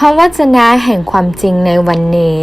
พระวจนะแห่งความจริงในวันนี้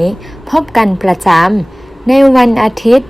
พบกันประจำในวันอาทิตย์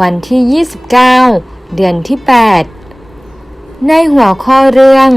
วันที่ 29 เดือนที่ 8 ในหัวข้อเรื่อง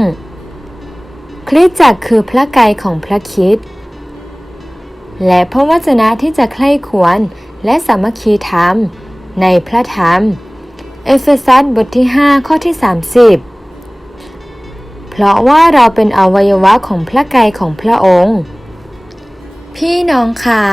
คริสจักรคือพระกายของพระคิดและพระวจนะที่จะใคร่ควรและสามัคคีธรรม ในพระธรรม เอเฟซัสบทที่ 5 ข้อที่ 30 เพราะว่าเราเป็นอวัยวะของพระกายของพระองค์ พี่น้องคะ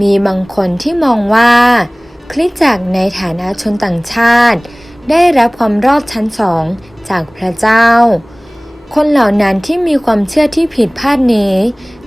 มีบางคนที่มองว่า คริสตจักรในฐานะชนต่างชาติ ได้รับความรอดชั้นสองจากพระเจ้า คนเหล่านั้นที่มีความเชื่อที่ผิดพลาดนี้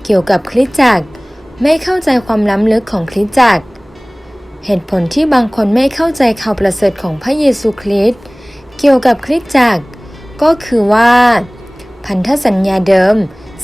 เกี่ยวกับคริสตจักรไม่เข้าใจความล้ำลึกของคริสตจักร เหตุผลที่บางคนไม่เข้าใจข่าวประเสริฐของพระเยซูคริสต์เกี่ยวกับคริสตจักร ก็คือว่า พันธสัญญาเดิม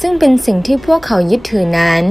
ซึ่งเป็นสิ่งที่พวกเขายึดถือนั้น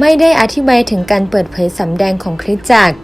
ไม่ได้อธิบายถึงการเปิดเผยสำแดงของคริสตจักร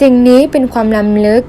สิ่งนี้เป็นความล้ำลึก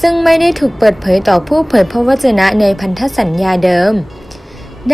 ซึ่งไม่ได้ถูกเปิดเผยต่อผู้เผยพระวจนะในพันธสัญญาเดิม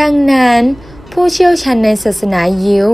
ดังนั้นผู้เชี่ยวชาญในศาสนายิว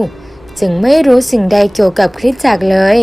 จึงไม่รู้สิ่งใดเกี่ยวกับคริสตจักรเลย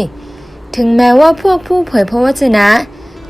ถึงแม้ว่าพวกผู้เผยพระวจนะ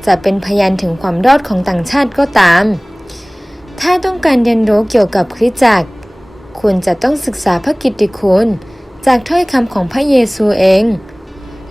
จะเป็นพยานถึงความรอดของต่างชาติก็ตาม ถ้าต้องการเรียนรู้เกี่ยวกับคริสตจักรคุณจะต้องศึกษาพระกิตติคุณ จากถ้อยคำของพระเยซูเอง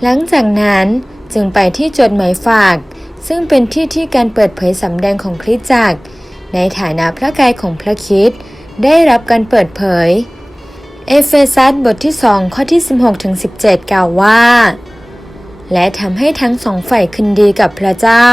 หลังจากนั้นจึงไปที่จดหมายฝาก ซึ่งเป็นที่ที่การเปิดเผยสำแดงของคริสตจักร ในฐานะพระกายของพระคริสต์ได้รับการเปิดเผย เอเฟซัสบทที่ 2 ข้อที่ 16ถึง17 กล่าวว่า และทำให้ทั้งสองฝ่ายคืนดีกับพระเจ้า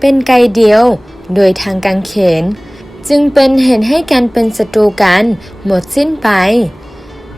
เป็นไกลเดียวโดยทางกังเขน จึงเป็นเหตุให้การเป็นศัตรูกัน หมดสิ้นไป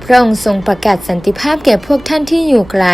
พระองค์ทรงประกาศสันติภาพแก่พวกท่านที่อยู่ไกล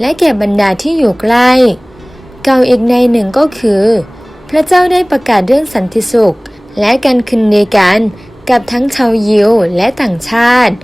และแก่บรรดาที่อยู่ใกล้เก่าอีกในหนึ่งก็คือ พระเจ้าได้ประกาศเรื่องสันติสุข และการคืนดีกันกับทั้งชาวยิวและต่างชาติ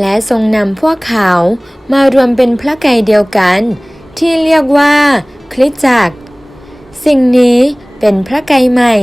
และทรงนำพวกเขามารวมเป็นพระกายเดียวกัน ที่เรียกว่าคริสตจักร สิ่งนี้เป็นพระกายใหม่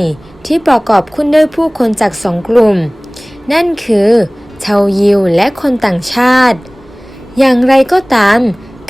ที่ประกอบขึ้นด้วยผู้คนจากสองกลุ่ม นั่นคือ ชาวยิวและคนต่างชาติ อย่างไรก็ตาม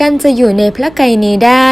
การจะอยู่ในพระไกายนี้ได้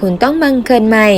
คุณต้องบังเกิดใหม่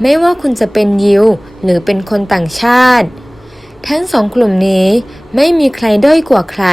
ไม่ว่าคุณจะเป็นยิวหรือเป็นคนต่างชาติ ทั้งสองกลุ่มนี้ไม่มีใครด้อยกว่าใคร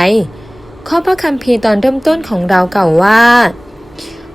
ข้อพระคัมภีร์ตอนเริ่มต้นของเราเก่าว่า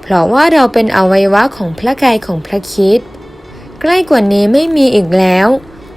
เพราะว่าเราเป็นอวัยวะของพระกายของพระคริสต์ใกล้กว่านี้ไม่มีอีกแล้ว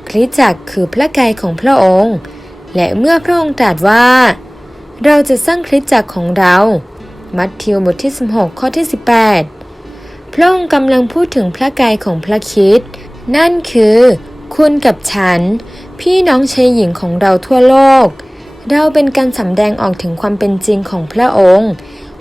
คริสตจักรคือพระกายของพระองค์ และเมื่อพระองค์ตรัสว่า เราจะสร้างคริสตจักรของเรา มัทธิวบทที่ 16 ข้อที่ 18 พระองค์กำลังพูดถึงพระกายของพระคริสนั่นคือ คุณกับฉัน พี่น้องชายหญิงของเราทั่วโลก เราเป็นการสำแดงออกถึงความเป็นจริงของพระองค์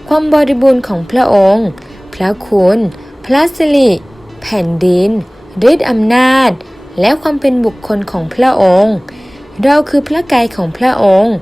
ความบริบูรณ์ของพระองค์ พระคุณ พระสิริ แผ่นดินฤทธิอำนาจ และความเป็นบุคคลของพระองค์ เราคือพระกายของพระองค์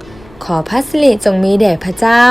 ขอพระสิริจงมีแด่พระเจ้า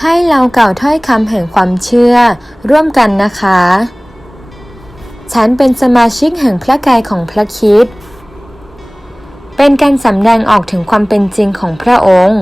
ให้เรากล่าวถ้อยคำแห่งความเชื่อร่วมกันนะคะ ฉันเป็นสมาชิกแห่งพระกายของพระคริสต์เป็นการสำแดงออกถึงความเป็นจริงของพระองค์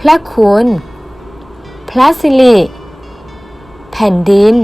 พระคุณ พระสิริ แผ่นดิน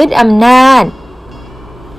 ฤทธิอำนาจ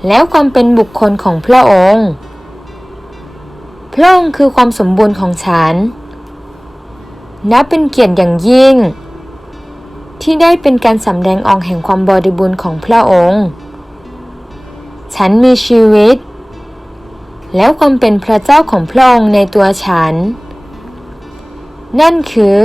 แล้วความเป็นบุคคลของพระองค์ พระองค์คือความสมบูรณ์ของฉัน นับเป็นเกียรติอย่างยิ่ง ที่ได้เป็นการสำแดงออกแห่งความบริบูรณ์ของพระองค์ ฉันมีชีวิต แล้วความเป็นพระเจ้าของพระองค์ในตัวฉัน นั่นคือ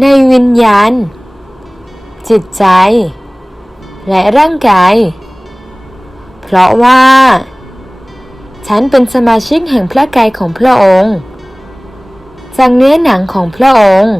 ในวิญญาณ จิตใจ และร่างกาย เพราะว่า ฉันเป็นสมาชิกแห่งพระกายของพระองค์ จากเนื้อหนังของพระองค์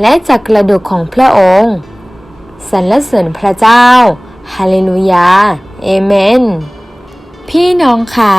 และจากกระดูกของพระองค์สรรเสริญพระเจ้า ฮาเลลูยา เอเมน พี่น้องคะ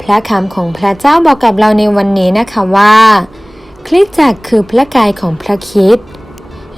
พระคำของพระเจ้าบอกกับเราในวันนี้นะคะว่า คริสตจักรคือพระกายของพระคิด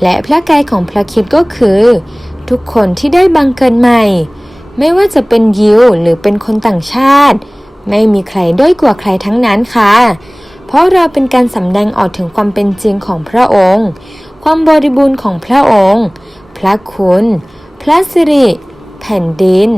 และพระกายของพระคิดก็คือ ทุกคนที่ได้บังเกิดใหม่ ไม่ว่าจะเป็นยิวหรือเป็นคนต่างชาติ ไม่มีใครด้อยกว่าใครทั้งนั้นค่ะ เพราะเราเป็นการสำแดงออกถึงความเป็นจริงของพระองค์ ความบริบูรณ์ของพระองค์ พระคุณ พระสิริ แผ่นดิน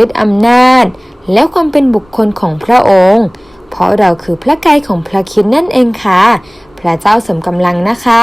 ฤทธิอำนาจ และความเป็นบุคคลของพระองค์ เพราะเราคือพระกายของพระคิดนั่นเองค่ะ พระเจ้าสมกำลังนะคะ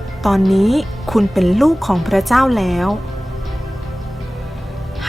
ตอนนี้คุณเป็นลูกของพระเจ้าแล้ว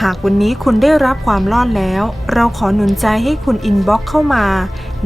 หากวันนี้คุณได้รับความรอดแล้ว เราขอหนุนใจให้คุณอินบ็อกเข้ามา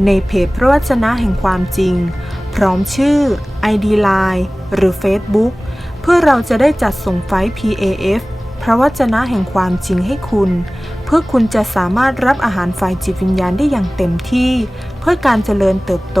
ในเพจพระวจนะแห่งความจริง พร้อมชื่อ ID Line หรือ Facebook เพื่อเราจะได้จัดส่งไฟล์ PAF พระวจนะแห่งความจริงให้คุณ เพื่อคุณจะสามารถรับอาหารฝ่ายจิตวิญญาณได้อย่างเต็มที่ เพื่อการเจริญเติบโต